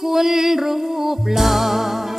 คุณรูปหล่อ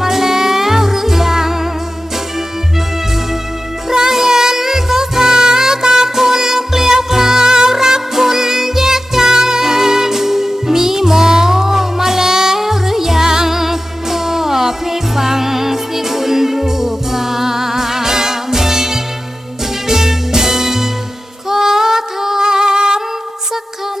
รม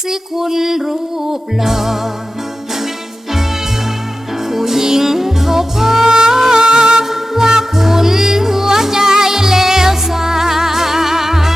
สิคุณรูปหล่อผู้หญิงเขาพอว่าคุณหัวใจเลวสา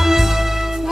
ม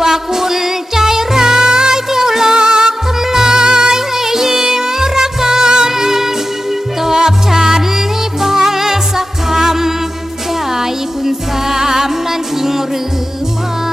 ว่าคุณใจร้ายเที่ยวหลอกทำลายให้หญิงรักกันตอบฉันให้ฟังสักคำใจคุณสามนั้นจริงหรือไม่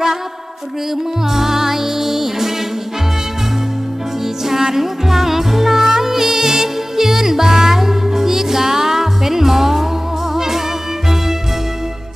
รับหรือไม่ที่ฉันคลั่งไคล้ยืนบายที่กาเป็นหมอ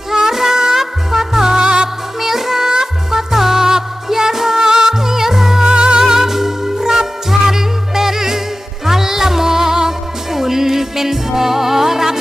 ถ้ารับก็ตอบ ไม่รับก็ตอบ อย่ารอให้รอรับฉันเป็นพันละหมอ คุณเป็นพอรับ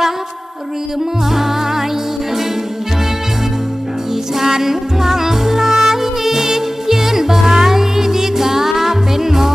รักหรือไม่ที่ฉันคลั่งไคล้ยื่นใบดีกาเป็นหมอ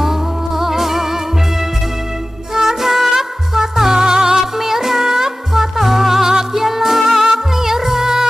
ถ้ารักก็ตอบไม่รักก็ตอบอย่าหลอกให้รั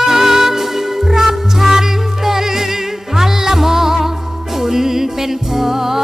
ก รับฉันเป็นพันละหมอ คุณเป็นพอ